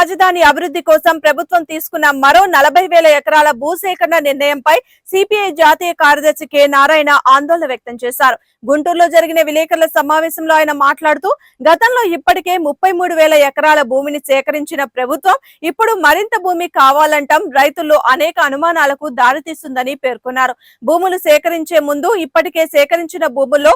రాజధాని అభివృద్ధి కోసం ప్రభుత్వం తీసుకున్న మరో నలభై వేల ఎకరాల భూసేకరణ నిర్ణయంపై సిపిఐ జాతీయ కార్యదర్శి కె నారాయణ ఆందోళన వ్యక్తం చేశారు. గుంటూరులో జరిగిన విలేకరుల సమావేశంలో ఆయన మాట్లాడుతూ గతంలో ఇప్పటికే ముప్పై మూడు వేల ఎకరాల భూమిని సేకరించిన ప్రభుత్వం ఇప్పుడు మరింత భూమి కావాలంటాం రైతుల్లో అనేక అనుమానాలకు దారితీస్తుందని పేర్కొన్నారు. భూములు సేకరించే ముందు ఇప్పటికే సేకరించిన భూముల్లో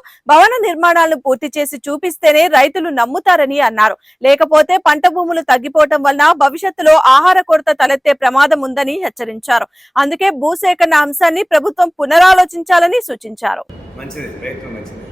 భవన నిర్మాణాలను పూర్తి చేసి చూపిస్తేనే రైతులు నమ్ముతారని అన్నారు. లేకపోతే పంట భూములు తగ్గిపోవటం వలన భవిష్యత్తులో ఆహార కొరత తలెత్తే ప్రమాదం ఉందని హెచ్చరించారు. అందుకే భూసేకరణ అంశాన్ని ప్రభుత్వం పునరాలోచించాలని సూచించారు. మంచిది ప్రయత్నం మంచిది.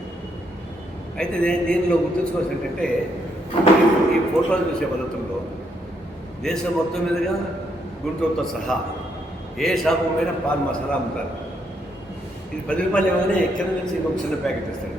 అయితే దీనిలో గుర్తుంచుకోవాల్సి ఏంటంటే ఈ ఫోటోలు చూసే పద్ధతుల్లో దేశం మొత్తం మీదుగా గుంటూరుతో సహా ఏ షాపు మీద పాన్ మసాలా అమ్ముతారు. ఇది పది రూపాయలు ఇవ్వగానే ఎక్కడి నుంచి ఇంకొక చిన్న ప్యాకెట్ ఇస్తాడు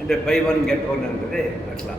అంటే బై వన్ గెట్ వన్ అంటే అట్లా.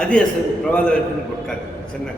అది అసలు ప్రమాదమైన కొట్టాలి చిన్న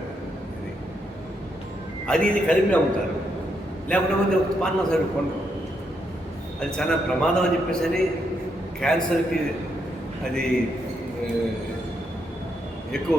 ఇది. అది ఇది కలిపి అమ్ముతారు. లేకపోతే ఒక పాన్ మసాలా కొండం అది చాలా ప్రమాదం అని చెప్పేసి క్యాన్సర్కి అది ఎక్కువ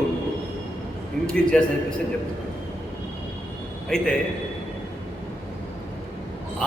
ఇంక్రీజ్ చేస్తా చెప్పేసి అని చెప్తున్నారు. అయితే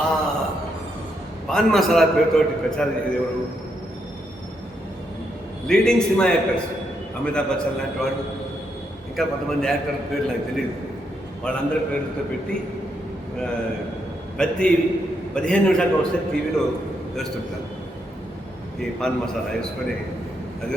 ఆ పాన్ మసాలా పేరుతోటి ప్రచారం ఎవరు? Leading cinema actors Amitabh Bachchan లాంటి వాళ్ళు ఇంకా కొంతమంది యాక్టర్ల పేర్లు నాకు తెలియదు వాళ్ళందరి పేర్లతో పెట్టి ప్రతి పదిహేను నిమిషాలకు వస్తే టీవీలో వేస్తుంటారు. ఈ పాన్ మసాలా వేసుకొని అది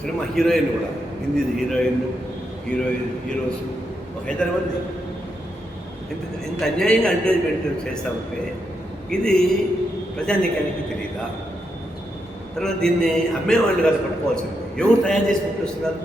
సినిమా హీరోయిన్ కూడా. హిందీ హీరోయిన్ హీరోయిన్ హీరోస్ ఒక ఐదారు మంది. ఇంత ఇంత అన్యాయంగా అడ్వర్టైజ్మెంట్ చేస్తామంటే ఇది ప్రజానీకానికి తెలియదా తర్వాత దీన్ని అమ్మేవాళ్ళు కదా పట్టుకోవాల్సింది. ఎవరు తయారు చేసి పెట్టేస్తున్నారు?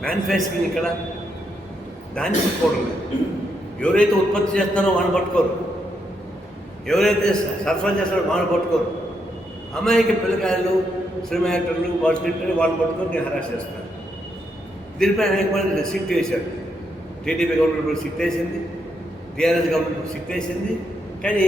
మ్యానుఫ్యాక్చరింగ్ ఇక్కడ. దాన్ని పట్టుకోవడం లేదు. ఎవరైతే ఉత్పత్తి చేస్తారో వాళ్ళు పట్టుకోరు. ఎవరైతే సరఫరా చేస్తారో వాళ్ళు పట్టుకోరు. అమ్మాయికి పిల్లకాయలు సినిమా యాక్టర్లు వాళ్ళు తింటే వాళ్ళు పట్టుకొని హరాస్ చేస్తారు దీనిపై అనేక మంది సిట్ వేశారు. టీడీపీ గవర్నమెంట్ సిట్ వేసింది. టీఆర్ఎస్ గవర్నమెంట్ సిట్ వేసింది. కానీ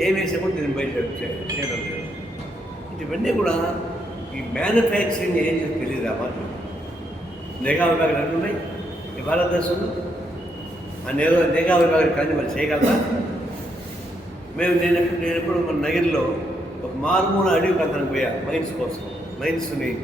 ఏం వేసామో దీన్ని బయట చేయడం లేదు ఇవన్నీ కూడా ఈ మ్యానుఫ్యాక్చరింగ్ ఏం తెలియదు ఆ మాత్రం. నిఘా విభాగాలు అన్నీ ఉన్నాయి. ఈ భారతదేశంలో ఆ నిఘా నిఘా విభాగం కానీ మరి చేయగలరా? మేము నేను నేను ఎప్పుడు మన నగిరిలో ఒక మారుమూల అడవి ప్రాంతానికి పోయా మైన్స్ కోసం. మైన్స్ని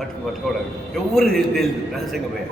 పట్టుకు పట్టుకోవడానికి. ఎవరు తెలియదు రహస్యంగా పోయా.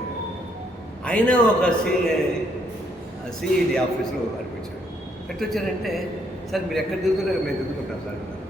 అయినా ఒక సి సిఈడి ఆఫీసులో అనిపించాడు. ఎట్టొచ్చారంటే సార్ మీరు ఎక్కడ దిగుతున్నారు? మేము దిగుతుంటాం సార్.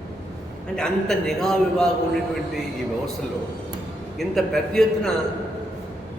అంటే అంత నిఘా విభాగం ఉన్నటువంటి ఈ వ్యవస్థలో ఇంత పెద్ద ఎత్తున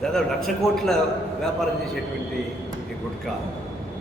దాదాపు లక్ష కోట్ల వ్యాపారం చేసేటువంటి ఈ గుట్కా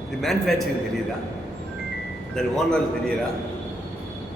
ఇది మ్యానుఫ్యాక్చరింగ్ తెలియదా? దాని ఓనర్లు తెలియరా?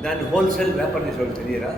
దాన్ని హోల్సేల్ వ్యాపారం చేసేవాళ్ళు తెలియరా?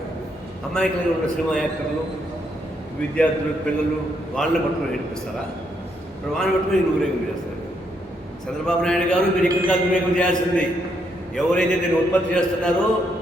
అమాయకులుగా ఉన్న సినిమా యాక్టర్లు విద్యార్థులు పిల్లలు వాళ్ళని పట్టుకుని నేర్పిస్తారా ఇప్పుడు వాళ్ళని పట్టుకుని ఊరేగింపు చేస్తారు. చంద్రబాబు నాయుడు గారు మీరు ఇక్కడ కాదు చేయాల్సింది. ఎవరైతే దీన్ని ఉత్పత్తి చేస్తున్నారో